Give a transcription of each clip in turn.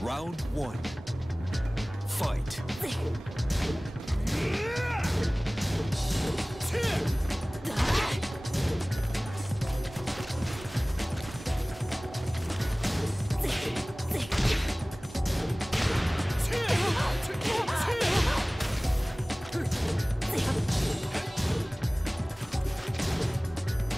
Round one. Fight.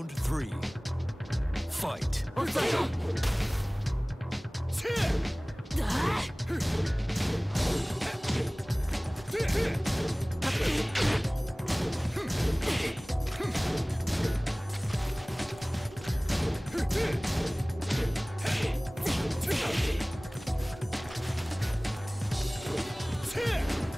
Round three. Fight.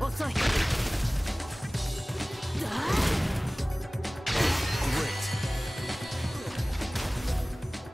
遅い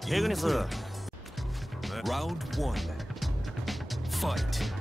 Great. エグニス Round one. Fight.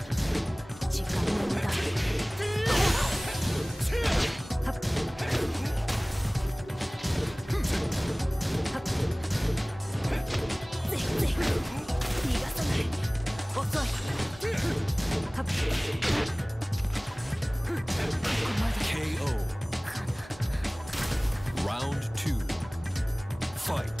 Fight.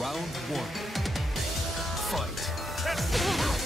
Round one. Fight.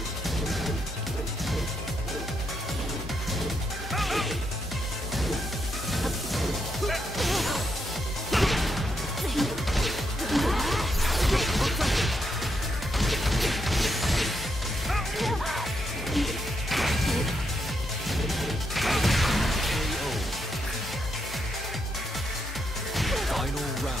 Final round.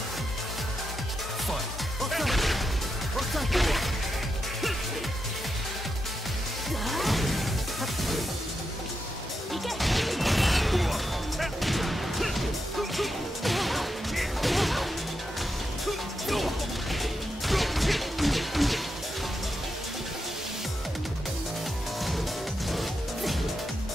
Fight.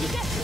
Hit!